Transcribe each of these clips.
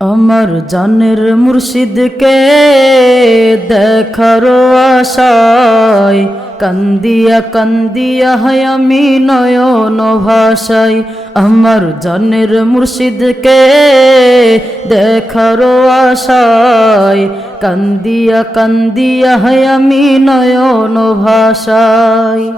আমার জানের মুর্শিদকে দেখার আশায়। কান্দিয়া কান্দিয়া হয় আমি নয়ন ভাষাই আমার জানের মুর্শিদকে দেখার আশায়। কান্দিয়া কান্দিয়া হয় আমি নয়ন ভাষায়।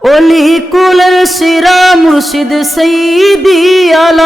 অলি কুলের শিরা মুর্শিদ সঈদি আলম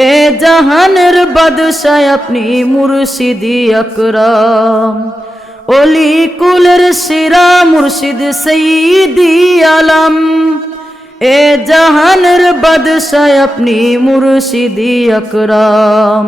এ জাহানের বাদশাহ আপনি মুর্শিদি আকরাম। অলি কুলের শিরা মুর্শিদ সঈদি আলম। এ জাহানের বাদশাহ আপনি মুর্শিদি আকরাম।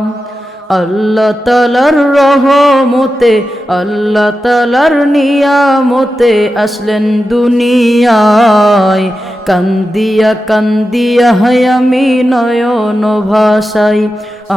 আল্লাহ তালার রহমতে, আল্লাহ তালার নিয়ামতে আসলেন দুনিয়ায়। কান্দিয়া কান্দিয়া হায় আমি নয়ন ভাষাই।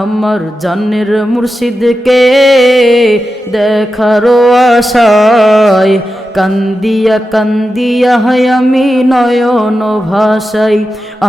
আমার জানের মুর্শিদকে দেখারো আশায় কান্দিয়া কান্দিয়া হায় আমি নয়ন ভাষাই।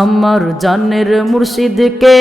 আমার জানের মুর্শিদকে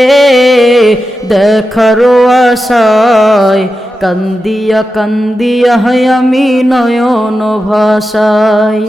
দেখারো আশায় কান্দিয়া কান্দিয়া হায় আমি নয়ন ভাষাই।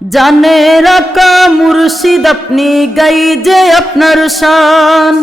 জানে রাকা মুর্শিদ, আপনি গাই যে আপনার শান।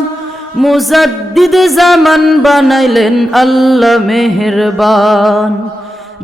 মুজাদ্দিদ জামান বানাইলেন আল্লাহ মেহেরবান।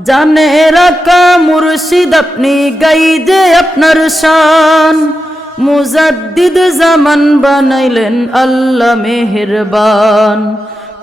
জানে রাকা মুর্শিদ, আপনি গাই যে আপনার শান। মুজাদ্দিদ জামান বানাইলেন আল্লাহ মেহেরবান।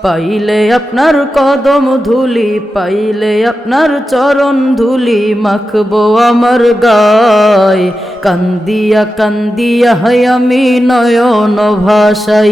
পাইলে আপনার কদম ধুলি, পাইলে আপনার চরণ ধুলি মাখবো আমার গায়। কান্দিয়া কান্দিয়া হাই আমি নয়ন ভাষাই,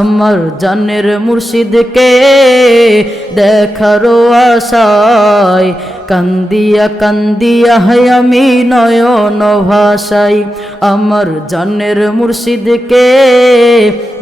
আমার জানের মুর্শিদকে দেখারো আশায়। কান্দিয়া কান্দিয়া হাই আমি নয়ন ভাষাই, আমার জানের মুর্শিদকে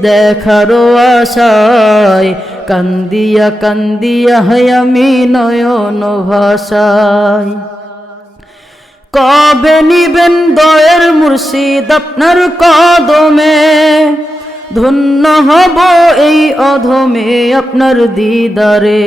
দেখারো আশায়। কান্দিয়া কান্দিয়া হয় আমি নয়ন ভাষায়। কবে নিবেন দয়ের মুর্শিদ আপনার কদমে? ধন্য হব এই অধমে আপনার দিদারে।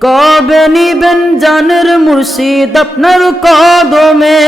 কবে নিবেন জানের মুর্শিদ আপনার কদমে?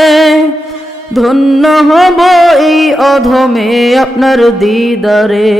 ধন্য হব এই অধমে আপনার দিদারে।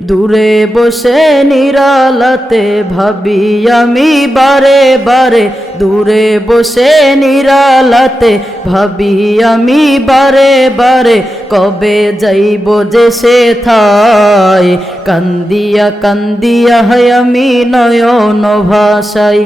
দূরে বসে নিরালাতে ভাবি আমি বারে বারে দূরে বসে নিরালাতে ভাবি আমি বারে বারে কবে যাইব যে সে থাই। কান্দিয়া কান্দিয়া হয় আমি নয়ন ভাষাই।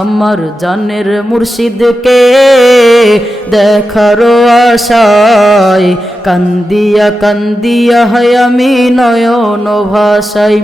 আমার জানের মুর্শিদকে দেখারো আশায় কান্দিয়া কান্দিয়া হয় আমি নয়ন ভাষাই।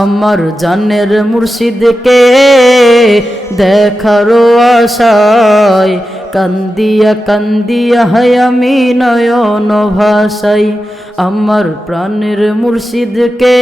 আমার জানের মুর্শিদকে দেখারো আশায় কান্দিয়া কান্দিয়া হয় আমি নয়ন ভাষাই আমার প্রাণের মুর্শিদকে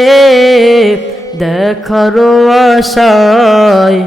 দেখারো আশায়,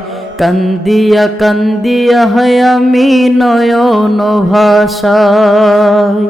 কান্দিয়া কান্দিয়া হয় আমি নয়ন ভাষায়।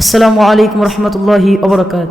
আসসালামু আলাইকুম রহমতুল্লাহি অবরকাত